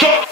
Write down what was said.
Get